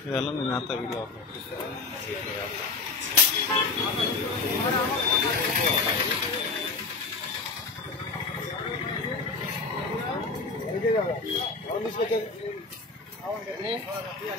ಇದೆಲ್ಲ ನೀನು ಆತ ವಿಡಿಯೋ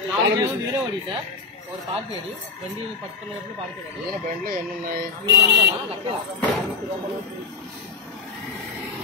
నాలుగు వీరే ఓడి సార్ ఒక పార్టీ బండి పట్టుకున్నప్పుడు పార్టీ ఈయన బండ్లో ఎన్ని ఉన్నాయి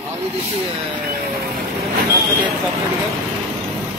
నాలుగు తీసి సపరేట్గా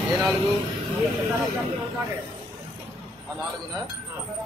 ఏ నాలుగు? ఆ నాలుగునా?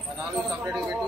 ఆ నాలుగు సపరేట్గా పెట్టు.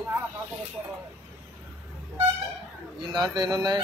ఈ దాంట్లో ఎన్ని ఉన్నాయి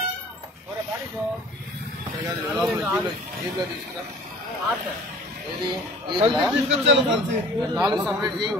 తీసుకురా. ఏది? నాలుగు సపరేట్ చేయి.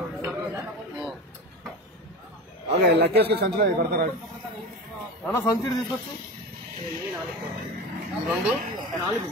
లక్కేసుకుని సంచిలో పెడతారా? అన్న సంచి తీసుకొచ్చి. రెండు? ఆ, ఇగో.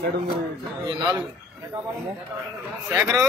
సైడ్ ఉంది. ఈ నాలుగు. శేఖరు?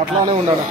అట్లానే నాలుగు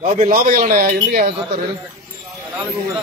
యాభై లాభం వెళ్ళండి ఎందుకు చూస్తారు నాలుగు కూడా.